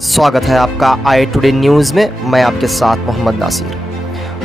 स्वागत है आपका आई टुडे न्यूज़ में। मैं आपके साथ मोहम्मद नासिर।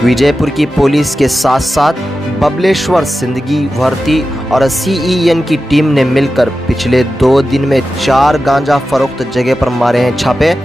विजयपुर की पुलिस के साथ साथ बबलेश्वर सिंदगी भर्ती और सीईएन की टीम ने मिलकर पिछले दो दिन में चार गांजा फरोख्त जगह पर मारे हैं छापे,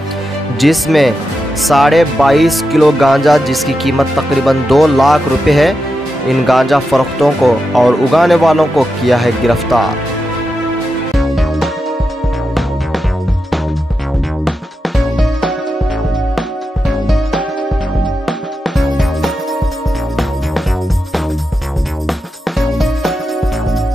जिसमें साढ़े बाईस किलो गांजा जिसकी कीमत तकरीबन दो लाख रुपए है इन गांजा फरोख्तों को और उगाने वालों को किया है गिरफ़्तार।